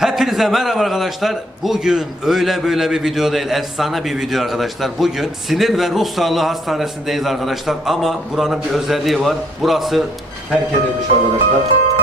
Hepinize merhaba arkadaşlar. Bugün öyle böyle bir video değil, efsane bir video arkadaşlar. Bugün sinir ve ruh sağlığı hastanesindeyiz arkadaşlar. Ama buranın bir özelliği var. Burası terk edilmiş arkadaşlar.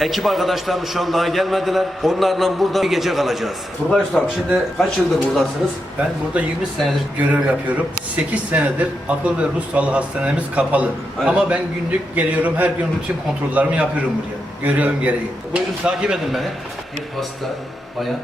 Ekip arkadaşlarım şu an daha gelmediler. Onlarla burada bir gece kalacağız. Turgay Ustam şimdi kaç yıldır buradasınız? Ben burada 20 senedir görev yapıyorum. 8 senedir akıl ve ruh sağlığı hastanemiz kapalı. Aynen. Ama ben günlük geliyorum, her gün rutin kontrollerimi yapıyorum buraya. Görevim gereği. Buyurun takip edin beni. Bir hasta bayan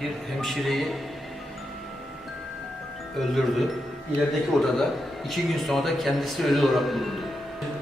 bir hemşireyi öldürdü. İlerideki odada iki gün sonra da kendisi ölü olarak bulundu.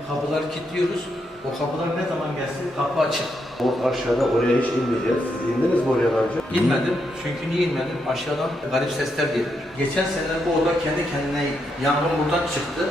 Kapıları kilitliyoruz. O kapılar ne zaman gelsin kapı açık. O aşağıda oraya hiç inmeyeceğiz. Siz indiniz mi oraya daha önce? İnmedim. Çünkü niye inmedim? Aşağıdan garip sesler geliyor. Geçen sene bu oda kendi kendine yangın buradan çıktı.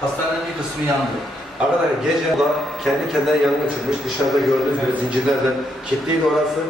Hastanenin bir kısmı yandı. Arkadaşlar gece burada kendi kendine yangın çıkmış. Dışarıda gördüğünüz gibi zincirlerden kilitliydi orası.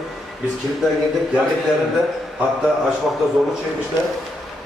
Biz kilitten girdik. Geldiklerinde hatta açmakta zorluk çekmişler.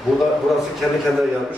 Burada burası kendi kendine yanmış.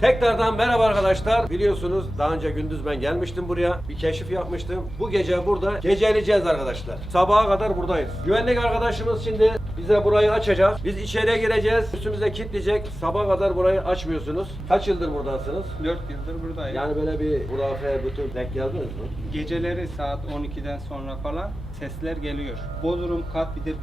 Tekrardan merhaba arkadaşlar. Biliyorsunuz daha önce gündüz ben gelmiştim buraya. Bir keşif yapmıştım. Bu gece burada geceleyeceğiz arkadaşlar. Sabaha kadar buradayız. Güvenlik arkadaşımız şimdi bize burayı açacak. Biz içeriye gireceğiz. Üstümüze kilitleyecek. Sabaha kadar burayı açmıyorsunuz. Kaç yıldır buradasınız? 4 yıldır buradayım. Yani böyle bir hurafeye bütün denk geldiniz mi? Geceleri saat 12'den sonra falan sesler geliyor. Bodrum kat bir de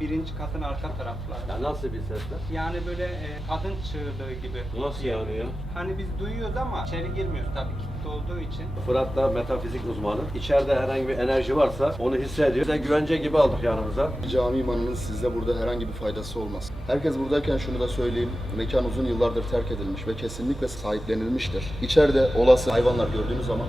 birinci katın arka tarafları. Ya nasıl bir sesler? Yani böyle e, kadın çığlığı gibi. Nasıl yani ya? Hani biz duyuyoruz ama içeri girmiyoruz tabii kilitli olduğu için. Fırat da metafizik uzmanı. İçeride herhangi bir enerji varsa onu hissediyor. Biz güvence gibi aldık yanımıza. Cami imanının size burada herhangi bir faydası olmaz. Herkes buradayken şunu da söyleyeyim. Mekan uzun yıllardır terk edilmiş ve kesinlikle sahiplenilmiştir. İçeride olası hayvanlar gördüğünüz zaman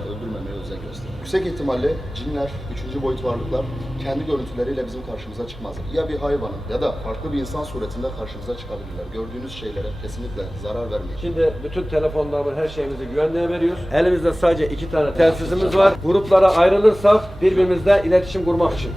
öldürmemeye özen gösterin. Yüksek ihtimalle cinler, üçüncü boyut varlıklar kendi görüntüleriyle bizim karşımıza çıkmaz. Ya bir hayvanın ya da farklı bir insan suretinde karşımıza çıkabilirler. Gördüğünüz şeylere kesinlikle zarar vermeyin. Şimdi bütün telefonlarımı, her şeyimizi güvenliğe veriyoruz. Elimizde sadece iki tane telsizimiz var. Gruplara ayrılırsak birbirimizle iletişim kurmak için.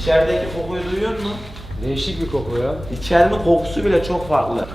İçerideki kokuyu duyuyor musun? Değişik bir koku ya. İçerinin kokusu bile çok farklı.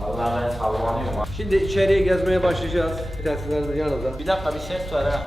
Vallahi ben sallanıyorum ha. Şimdi içeriye gezmeye başlayacağız. Telsizlerimiz yanında. Bir dakika bir ses var ha.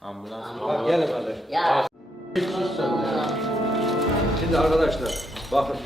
Ambulans. Bak gelin kardeş. Ya. Şimdi arkadaşlar bakın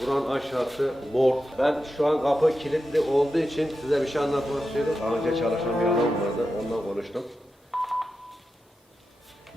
buranın aşağısı mor. Ben şu an kapı kilitli olduğu için size bir şey anlatmak istiyorum. Daha önce çalışan bir adam vardı. Onunla konuştum.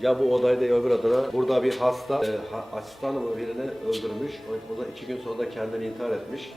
Ya bu odayda ya öbür odada. Burada bir hasta e, ha, asistanı mı birini öldürmüş. O, o da iki gün sonra da kendini intihar etmiş.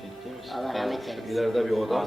Allah rahmet eylesin. ileride bir oda.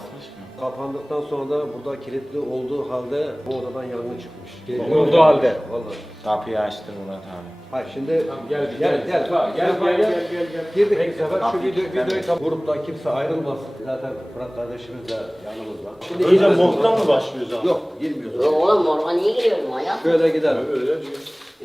Kapandıktan sonra da burada kilitli olduğu halde bu odadan yangın çıkmış. Olduğu halde. Vallahi. Kapıyı açtır Murat abi. Hayır şimdi gel, gel gel. gel Gel, gel, Gel, gel, gel, gel. Girdik bir sefer şu Kapıyı video, kilitlemeyin. videoyu tam gruptan kimse ayrılmasın. Zaten Fırat kardeşimiz de yanımızda. Şimdi Önce burada. mı başlıyoruz abi? Yok girmiyoruz. Yok oğlum morga niye giriyorum hayat? Şöyle gidelim.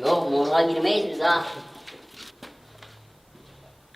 Yok morga girmeyiz biz ha.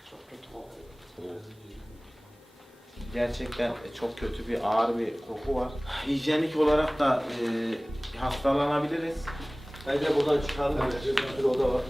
Çok kötü kokuyor. Gerçekten çok kötü bir ağır bir koku var. Hijyenik olarak da e, hastalanabiliriz. Bence buradan çıkalım. Bir sürü oda var.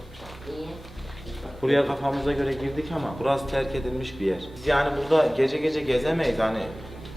Buraya kafamıza göre girdik ama burası terk edilmiş bir yer. Biz yani burada gece gece gezemeyiz hani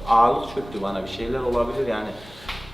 ağırlık çöktü bana bir şeyler olabilir yani.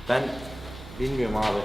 Ben bilmiyorum abi.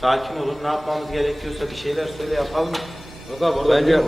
Sakin olun ne yapmamız gerekiyorsa bir şeyler söyle yapalım. Bence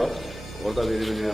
Orada biri biliyor.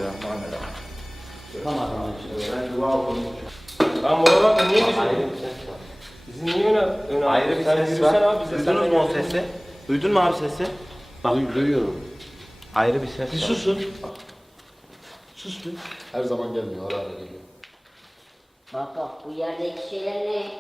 Ben dua okudum. Lan bu arada niye bizim? Bizim niye öne öne Ayrı bir Sen ses var. abi bize. Duydunuz mu o sesi? Duydun mu abi sesi? Bak Duyuyorum. ayrı bir ses Bir var. susun. Sus bir. Her zaman gelmiyor, ara ara geliyor. Bak bak bu yerdeki şeyler ne?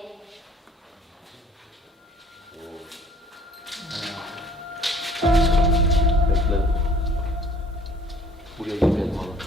Bekle. Buraya gidelim abi.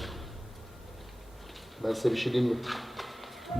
Ben size bir şey diyeyim mi?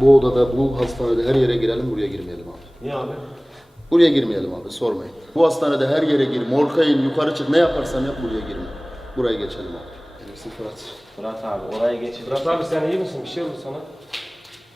Bu odada, bu hastanede her yere girelim, buraya girmeyelim abi. Niye abi? Buraya girmeyelim abi, sormayın. Bu hastanede her yere gir, morka in, yukarı çık, ne yaparsan yap buraya girme. Buraya geçelim abi. Gelirsin Fırat. Fırat abi oraya geçelim. Fırat abi sen iyi misin? Bir şey oldu sana.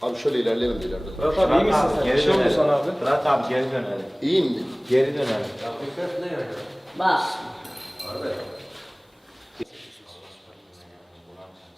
Abi şöyle ilerleyelim de ileride. Fırat abi iyi misin sen? Bir geri şey oldu dönelim. sana abi. Fırat abi geri dönelim. İyi mi? Geri dönelim. Bak.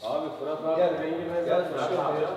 Abi Fırat abi rengi benzer bir şey oldu ya.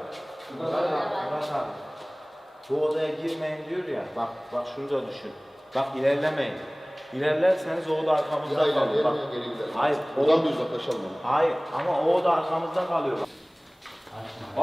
Fırat abi. Bu odaya girmeyin diyor ya. Bak bak şunu da düşün. Bak ilerlemeyin. İlerlerseniz o oda Ya arkamızda kalıyor. ilerleyelim Bak. ya geri gidelim. Hayır. Oradan bir uzaklaşalım ama. Hayır ama o oda arkamızda kalıyor. Bak.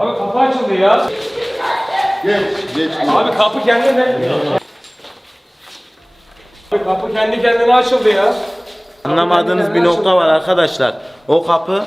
Abi kapı açıldı ya. Geç, geç. Abi kapı kendine. Abi kapı kendi kendine açıldı ya. Anlamadığınız bir nokta var arkadaşlar. O kapı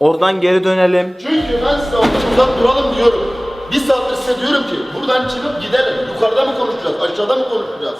oradan geri dönelim. Çünkü ben size uzak duralım diyorum. Bir saattir size diyorum ki buradan çıkıp gidelim. Yukarıda mı konuşacağız, aşağıda mı konuşacağız?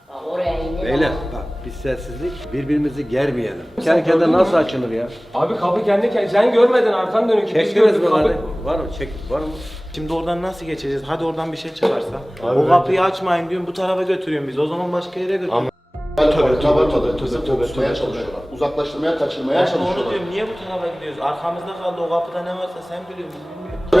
Oraya indi. Beyler bak biz sessizlik birbirimizi germeyelim. Kendi kendine nasıl açılır ya? Abi kapı kendi kendine. Sen görmedin arkan dönük. Biz Çektiniz gördük mi kapı. lan? Var mı? Çek, var mı? Şimdi oradan nasıl geçeceğiz? Hadi oradan bir şey çıkarsa. o kapıyı açmayın diyorum bu tarafa götürüyorum biz. O zaman başka yere götürüyorum. Tabii tabii tabii. Bizi korkutmaya çalışıyorlar. Uzaklaştırmaya, kaçırmaya Ben onu çalışıyorlar. diyorum niye bu tarafa gidiyoruz? Arkamızda kaldı o kapıda ne varsa sen biliyorsun biz bilmiyoruz. Abi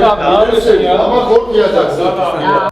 ne yapıyorsun ya? Ama korkmayacaksın. Ya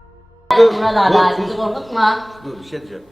Murat abi bizi korkutma. Dur bir şey diyeceğim.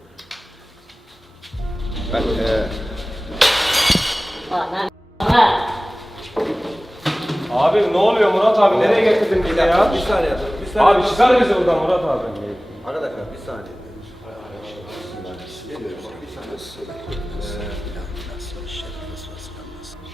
Bak lan. Bak. Abi ne oluyor Murat abi? Nereye getirdin bizi ya? Bir saniye dur. Bir saniye. Abi çıkar bizi buradan Murat abi. Arkadaşlar bir saniye.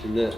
Şimdi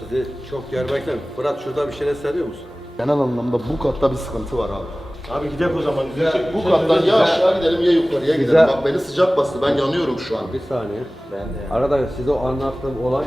sizi çok germekten Fırat şurada bir şeyler hissediyor musun? Genel anlamda bu katta bir sıkıntı var abi. Abi gidelim o zaman. Bu kattan ya aşağı gidelim ya yukarıya gidelim. Güzel. Bak beni sıcak bastı. Ben yanıyorum şu an. Bir saniye. Ben de. Arkadaşlar size o anlattığım olay,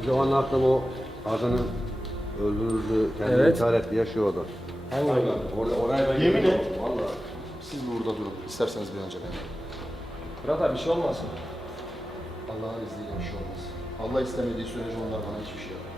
size o anlattığım o kadının öldürüldüğü, kendini Evet. intihar etti, yaşıyordu. Orada, oraya ben Yemin et. Vallahi. Siz burada durun. İsterseniz bir önce ben. Murat abi bir şey olmasın. Allah'ın izniyle bir şey olmaz. Allah istemediği sürece onlar bana hiçbir şey yapmaz.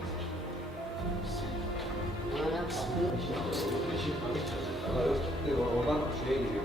Oradan şeye gidiyor.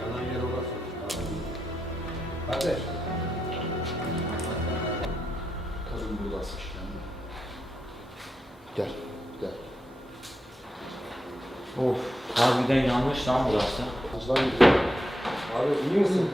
Yanan yer orası. Kardeş. Kadın burada asmış kendini. Gel, gel. Of harbiden yanlış lan burası. Kızlar Abi iyi misin?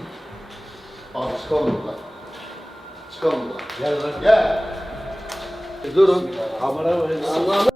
Abi çıkalım buradan. Çıkalım buradan. Gel lan. Gel. Durun. Kamera var. Allah'ım.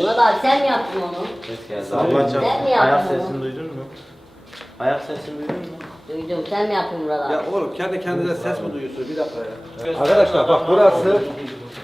Murat abi sen mi yaptın onu? Ses geldi. Çarpsın. Ben mi yaptım Ayak sesini duydun mu? Ayak sesini duydun mu? Duydum sen mi yaptın Murat abi? Ya oğlum kendi kendine ses mi duyuyorsun? Bir dakika ya. Arkadaşlar bak burası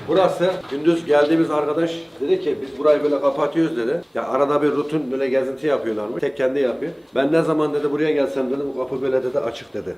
Burası gündüz geldiğimiz arkadaş dedi ki biz burayı böyle kapatıyoruz dedi. Ya arada bir rutin böyle gezinti yapıyorlarmış. Tek kendi yapıyor. Ben ne zaman dedi buraya gelsem dedi bu kapı böyle dedi açık dedi.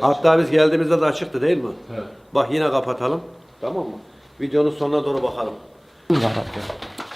Hatta biz geldiğimizde de açıktı değil mi? Evet. Bak yine kapatalım. Tamam mı? Videonun sonuna doğru bakalım.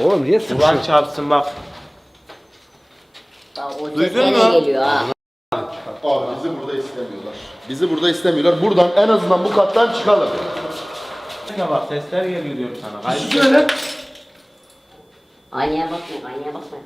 Oğlum niye Ulan sıkışıyorsun? çarpsın bak. Bak o Duydun mu? geliyor ha? Abi bizi burada istemiyorlar. Bizi burada istemiyorlar. Buradan en azından bu kattan çıkalım. Şuna bak sesler geliyor diyorum sana. Kaydı Söyle. Aynaya bakma aynaya bakma.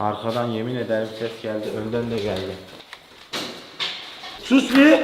Arkadan yemin ederim ses geldi. Önden de geldi. Sus bir.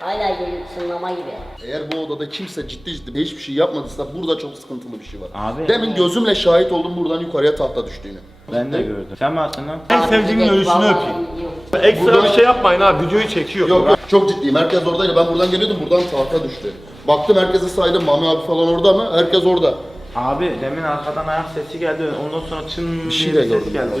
Hala geliyor sınlama gibi. Eğer bu odada kimse ciddi ciddi hiçbir şey yapmadıysa burada çok sıkıntılı bir şey var. Abi. Demin gözümle şahit oldum buradan yukarıya tahta düştüğünü. Ben de gördüm. Sen mi attın lan? En sevdiğimin ölüsünü öpeyim. Ekstra Burada- bir şey yapmayın ha. Videoyu çekiyor. Yok yok çok ciddiyim. Herkes oradaydı. Ben buradan geliyordum. Buradan tahta düştü. Baktım herkese saydım. Mami abi falan orada mı? Herkes orada. Abi demin arkadan ayak sesi geldi. Ondan sonra çın şey diye de bir ses gördüm geldi. ben.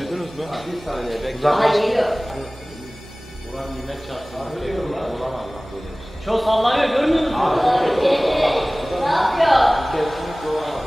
Duydunuz mu? Bir saniye bekle. Aha geliyor. Ulan nimet çarpsın. Olamaz lan böyle bir şey. Çok sallanıyor görmüyor musun? Ne yapıyor? Kesinlikle olamaz.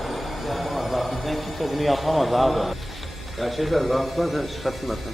Yapamaz. Bak bizden kimse bunu yapamaz abi. Ya şeyden rahatsızlan sen çıkartsınlar sen.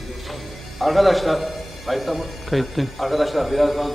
Arkadaşlar kayıtta mı? Kayıttı. Arkadaşlar birazdan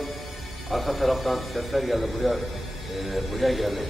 arka taraftan sesler geldi buraya e, buraya geldi.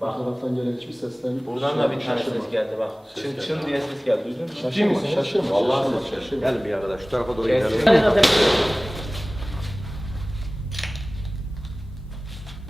Bak taraftan gelen hiçbir sesten buradan da bir tane ses geldi bak. Çın çın diye ses geldi. Duydun mu? Şaşırma, şaşırma. Vallahi şaşırma. Gelin bir arkadaş şu tarafa doğru gidelim.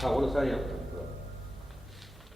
Ha onu sen yaptın.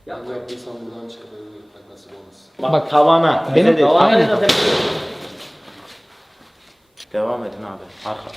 Bu yaptıysan buradan çıkıp evine gitmek nasip olmaz. Bak tavana. Benim tavana. Devam edin abi. Arka.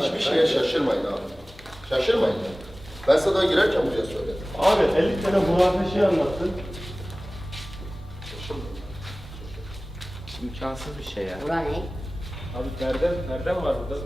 Hiçbir şeye şaşırmayın abi. Şaşırmayın. Ben sana daha girerken buraya söyledim. Abi 50 tane hurafe şey anlattın. İmkansız bir şey ya. Bura ne? Abi nereden, nereden var burada?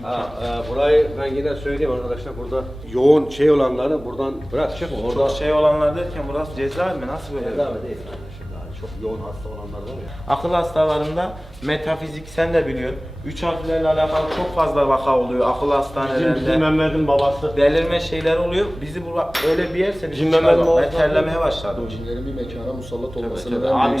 Ha, e, burayı ben yine söyleyeyim arkadaşlar burada yoğun şey olanları buradan bırakacak mı? Orada Çok şey olanlar derken burası cezaevi mi? Nasıl böyle? Tedavi değil arkadaşlar. Yani çok yoğun hasta olanlar var ya. Akıl hastalarında metafizik sen de biliyorsun. Üç harflerle alakalı çok fazla vaka oluyor akıl Bizim, bizim hastanelerinde. Mehmet'in babası. Delirme şeyler oluyor. Bizi bu öyle bir yerse biz Bizim çıkalım. Mehmet Ben terlemeye başladım. Cinlerin bir mekana musallat olmasının tövbe. en Abi büyük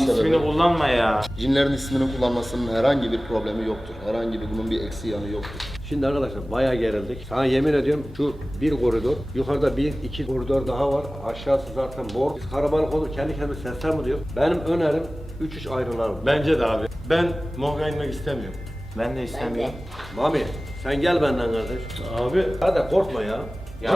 ismini sebebi. kullanma ya. Cinlerin ismini kullanmasının herhangi bir problemi yoktur. Herhangi bir bunun bir eksi yanı yoktur. Şimdi arkadaşlar bayağı gerildik. Sana yemin ediyorum şu bir koridor, yukarıda bir iki koridor daha var. Aşağısı zaten mor. Biz karabalık olur kendi kendime sesler mi diyor. Benim önerim 3-3 ayrılalım. Bence de abi. Ben Morg'a inmek istemiyorum. Ben de istemiyorum. Mami sen gel benden kardeş. Abi Hadi korkma ya. Ya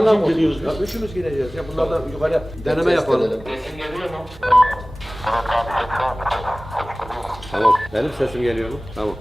Vallahi kim gidiyoruz biz? Ya üçümüz gideceğiz ya. Bunlar da yukarıya deneme yapalım. edelim. Tamam. Benim sesim geliyor mu? Tamam.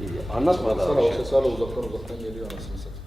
İyi, Anlatma daha Sana o ses hala uzaktan uzaktan geliyor anasını satayım.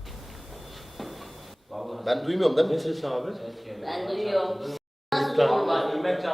Ben duymuyorum değil mi? ne sesi abi? Ben duyuyorum. Nasıl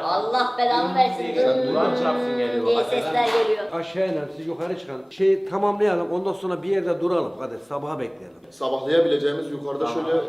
Allah belanı versin. Sen duran çarpsın geliyor. diye sesler geliyor. Aşağı inen siz yukarı çıkan şeyi tamamlayalım. Ondan sonra bir yerde duralım. Hadi sabaha bekleyelim. Sabahlayabileceğimiz yukarıda şöyle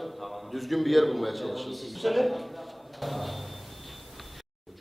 düzgün bir yer bulmaya çalışırız.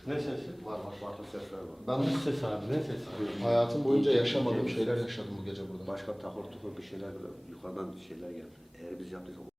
Ne sesi? Var var farklı sesler var. Ben ne sesi abi? Ne sesi? Hayatım boyunca yaşamadığım şeyler yaşadım bu gece burada. Başka takır tukur bir şeyler yukarıdan şeyler geldi. Eğer biz yaptıysak o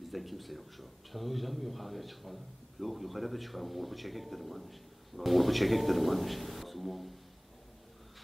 Bizde kimse yok şu an. Mu yukarıya çıkmadan? Yok yukarıya da çıkalım. Vurgu çekek dedim anne. Vurgu çekek dedim anne.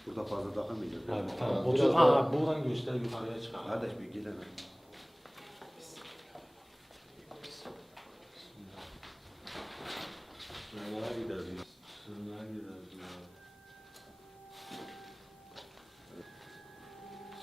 Burada fazla takamayacağız. Abi tamam. Otur. biraz Ha, daha- ha, buradan göster yukarıya çıkar. Kardeş bir gidelim. Sınırlara gider diyor. Sınırlara gider diyor.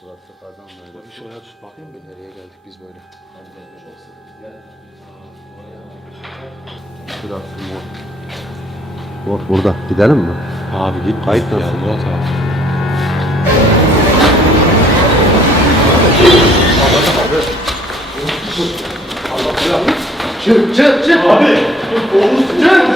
Burası kazan böyle. Bir şuraya tut bakayım bir. Nereye geldik biz böyle? Şurası mor. Mor burada. Gidelim mi? Abi git. Kayıt ya, nasıl? Murat abi. Çık çık çık. Abi! Çık!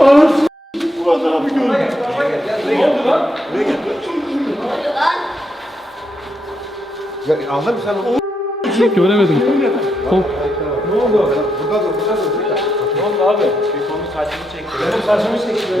Anasını Murat abi gördüm. Ne oldu lan? Ya, aldın mı sen onu? Göremedim. Kork. Ne oldu orada? Burada dur, burada dur. Ne oldu abi? Onun saçını çekti. Benim saçımı çekti.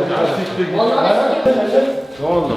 Ne oldu?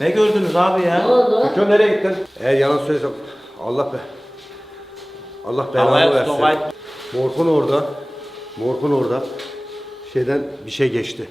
Ne gördünüz abi ya? Ne oldu? Kökön nereye gittin? Eğer yalan söylesem Allah be. Allah belanı versin. Morkun orada. Morkun orada. Şeyden bir şey geçti.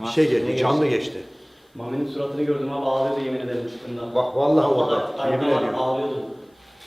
Bir şey geçti. Canlı geçti. Mami'nin suratını gördüm abi ağlıyordu yemin ederim çıktığında. Bak vallahi orada. Yemin Ayakta ediyorum. ağlıyordu.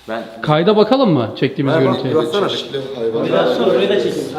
Ben Kayda bakalım mı çektiğimiz bak, görüntüye? Çeşitli hayvanlar. Biraz sonra orayı da çekeyim.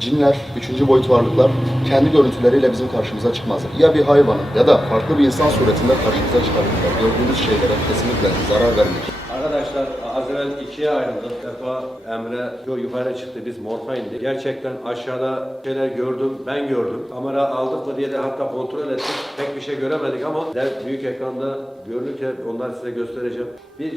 Cinler, üçüncü boyut varlıklar kendi görüntüleriyle bizim karşımıza çıkmazlar. Ya bir hayvanın ya da farklı bir insan suretinde karşımıza çıkabilirler. Gördüğümüz şeylere kesinlikle zarar vermek. Arkadaşlar az evvel ikiye ayrıldık. Defa Emre yo yukarı çıktı biz morfa indik. Gerçekten aşağıda şeyler gördüm, ben gördüm. Kamera aldık mı diye de hatta kontrol ettik. Pek bir şey göremedik ama dev büyük ekranda görünürken onları size göstereceğim. Bir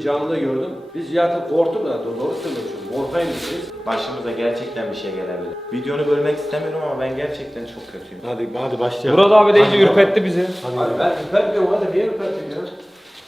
canlı gördüm. Biz zaten korktuk da doğru söylüyorsun. Morfa indik biz. başımıza gerçekten bir şey gelebilir. Videonu bölmek istemiyorum ama ben gerçekten çok kötüyüm. Hadi hadi başlayalım. Murat abi de iyice ürpetti bizi. Hadi ben ürpermiyorum hadi niye ürpertim ya?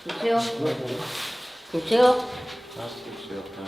Kimse yok. Kimse yok. Nasıl şey yok ya?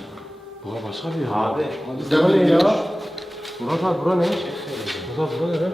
Bura başka bir yer. Abi. Demin ya. Murat abi bura ne? Murat bura nere?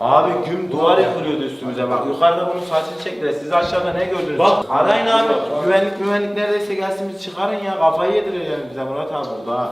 Abi güm duvar yıkılıyordu üstümüze bak. Yukarıda bunun saçını çektiler. Siz aşağıda ne gördünüz? Bak. Arayın abi. Güvenlik güvenlik neredeyse gelsin biz çıkarın ya. Kafayı yediriyor yani bize Murat abi burada.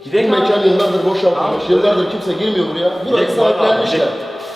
Bu Gidelim abi. mekan yıllardır boşaltılmış. Yıllardır kimse girmiyor buraya. Burayı Gidelim baba, sahiplenmişler.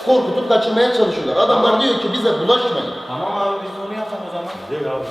Korkutup kaçırmaya çalışıyorlar. Adamlar diyor ki bize bulaşmayın. Tamam abi o. Gidelim abi.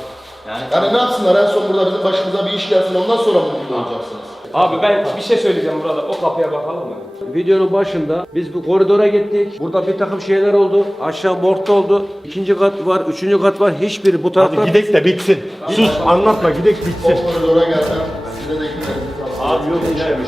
Yani Yani ne yapsınlar en son burada bizim başımıza bir iş gelsin ondan sonra mutlu olacaksınız. Abi ben bir şey söyleyeceğim burada. O kapıya bakalım mı? Videonun başında biz bu koridora gittik. Burada bir takım şeyler oldu. Aşağı morgda oldu. İkinci kat var, üçüncü kat var. Hiçbiri bu tarafta Hadi gidek de bitsin. Sus anlatma gidek O bitsin. koridora gelsem size de gitmenizi tavsiye Abi yok şey gel.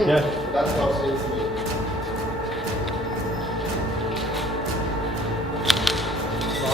Gel. Ben tavsiye etmiyorum.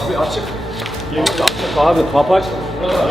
Abi açık. Abi kapat.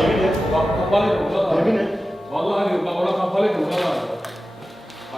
Yemin et. Bak kapalıydı burada. Yemin et. Vallahi diyorum bak orada kapalıydı burada.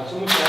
Açılmış ya.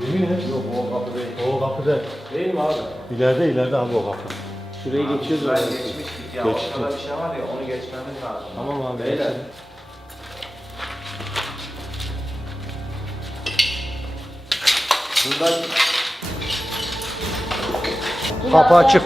Yemin et. Yok o kapı değil. O kapı değil. Değil mi abi? İleride ileride abi o kapı. Şuraya geçiyoruz. Ben geçmiştik ya. Ortada bir şey var ya onu geçmemiz lazım. Tamam abi. Beyler. Kapı açık.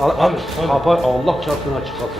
Al, al, kapı, Allah çarpsın açık kapı.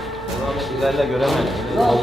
İlerle göremedim. Yok,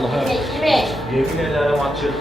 kime? Yemin ederim açık.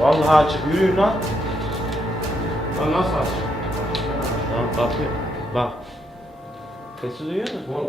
Vallahi açık. Yürüyün lan. Lan nasıl aç? Lan kapı. Bak. Sesi duyuyor musun?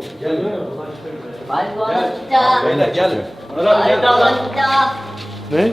Balkona kita. Beyler gelin. Balkona kita. Ne?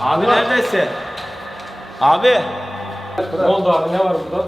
Abi neredesin? Abi. Ne oldu abi ne var burada?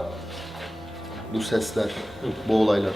Bu sesler, bu olaylar.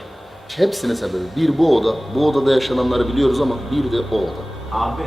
Hepsine sebebi. Bir bu oda, bu odada yaşananları biliyoruz ama bir de o oda. Abi.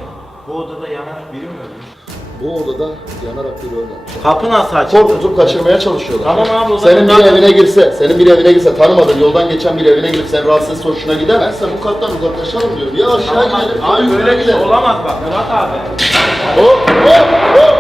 Bu odada yanarak biri mi ölmüş? Bu odada yanarak biri ölmemiş. Kapı nasıl açık? Korkutup kaçırmaya çalışıyorlar. Tamam abi, o zaman Senin bir zaten- evine girse, senin bir evine girse tanımadığın yoldan geçen bir evine girip sen rahatsız hoşuna gidemezse bu kattan uzaklaşalım diyorum. Ya aşağı Tamam gidelim, ya abi yukarı böyle bir şey gidelim. olamaz bak Murat abi. Hop hop hop.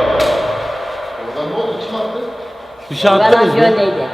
Oradan ne oldu? Kim attı? Bir şey Ben attınız mı? yöndeydi.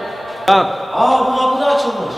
Aa bu kapı da açılmış.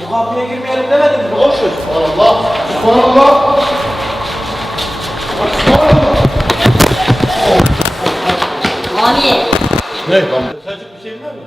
Bu kapıya girmeyelim demedim mi? Koşun. Subhanallah. Subhanallah. Mami. Sadece bir şey var mı?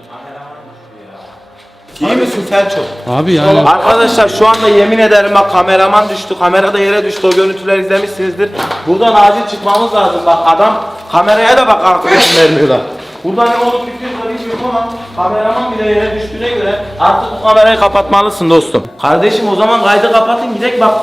İyi misin Selçuk? Abi yani Arkadaşlar şu anda yemin ederim bak kameraman düştü, kamera da yere düştü. O görüntüleri izlemişsinizdir. Buradan acil çıkmamız lazım. Bak adam kameraya da bak arkadaşım vermiyorlar. Burada ne olup bitiyorsa bilmiyorum ama kameraman bile yere düştüğüne göre artık bu kamerayı kapatmalısın dostum. Kardeşim o zaman kaydı kapatın gidek bak.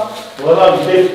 Abi şey.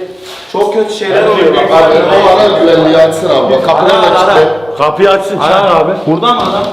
Çok kötü şeyler oluyor bak. Abi o ara güvenliği açsın abi. Bak kapıdan Ara, da ara. çıktı. Kapıyı açsın çağır abi. Burada mı adam?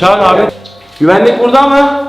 Çağır abi. Güvenlik burada mı?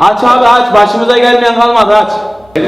Aç abi aç. Başımıza gelmeyen kalmadı aç. Diyor,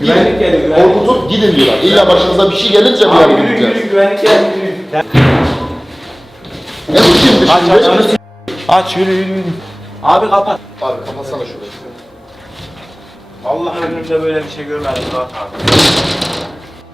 Güvenlik gidin. geliyor, güvenlik. Korkutup gidin diyorlar. İlla başınıza bir şey gelince bir Abi yana yürü gideceğiz. yürü güvenlik geldi yürü. Ne bu kimdi Aç aç şimdi? aç. Aç yürü yürü yürü. Abi kapat. Abi kapatsana şurayı. Vallahi ömrümde böyle bir şey görmedim Murat abi.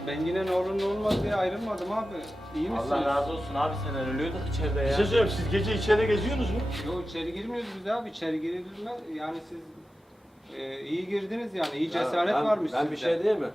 Ben yine ne olur ne olmaz diye ayrılmadım abi. İyi misin? Allah razı olsun abi sen ölüyorduk içeride Bir ya. şey söyleyeyim siz gece içeride geziyorsunuz mu? Yok içeri girmiyoruz biz abi. İçeri girilmez. Yani siz e, iyi girdiniz yani. iyi cesaret ben, varmış Ben bir sizde. şey diyeyim mi?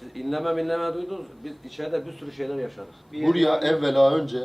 Siz inleme minleme duydunuz. Biz içeride bir sürü şeyler yaşadık. Bir- Buraya evvela önce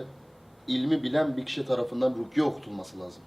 ilmi bilen bir kişi tarafından rukiye okutulması lazım.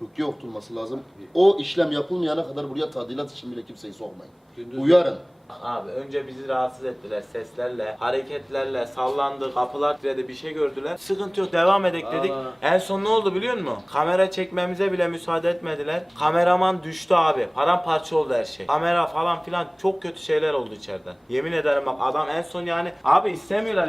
Rukiye okutulması lazım. O işlem yapılmayana kadar buraya tadilat için bile kimseyi sokmayın. Uyarın. Abi önce bizi rahatsız ettiler seslerle, hareketlerle, sallandı, kapılar titredi, bir şey gördüler. Sıkıntı yok, devam edek dedik. Aa. En son ne oldu biliyor musun? Kamera çekmemize bile müsaade etmediler. Kameraman düştü abi. Paramparça oldu her şey. Kamera falan filan çok kötü şeyler oldu içeriden. Yemin ederim bak adam en son yani abi istemiyorlar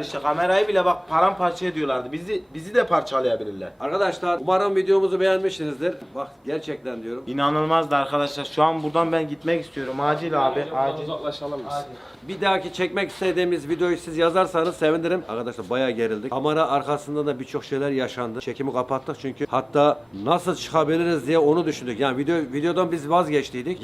işte kamerayı bile bak paramparça ediyorlardı. Bizi bizi de parçalayabilirler. Arkadaşlar umarım videomuzu beğenmişsinizdir. Bak gerçekten diyorum. İnanılmazdı arkadaşlar. Şu an buradan ben gitmek istiyorum. Acil abi. Acil. Uzaklaşalım biz. Bir dahaki çekmek istediğimiz videoyu siz yazarsanız sevinirim. Arkadaşlar bayağı gerildik. Kamera arkasında da birçok şeyler yaşandı. Çekimi kapattık çünkü hatta nasıl çıkabiliriz diye onu düşündük. Yani video videodan biz vazgeçtiydik.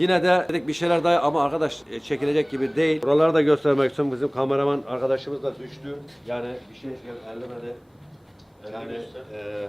Yine de dedik bir şeyler daha ama arkadaş e, çekilecek gibi değil. Buraları da göstermek için bizim kameraman arkadaşımız da düştü. Yani bir şey ellemedi. Yani e,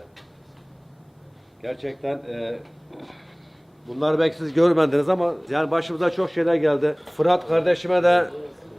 gerçekten e, Bunları belki siz görmediniz ama yani başımıza çok şeyler geldi. Fırat kardeşime de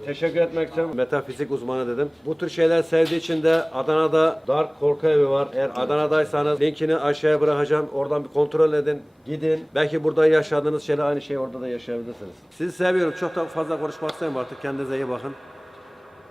teşekkür etmek için metafizik uzmanı dedim. Bu tür şeyler sevdiği için de Adana'da Dark Korku Evi var. Eğer Adana'daysanız linkini aşağıya bırakacağım. Oradan bir kontrol edin. Gidin. Belki burada yaşadığınız şeyler aynı şeyi orada da yaşayabilirsiniz. Sizi seviyorum. Çok da fazla konuşmak istemiyorum artık. Kendinize iyi bakın.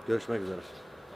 Görüşmek üzere.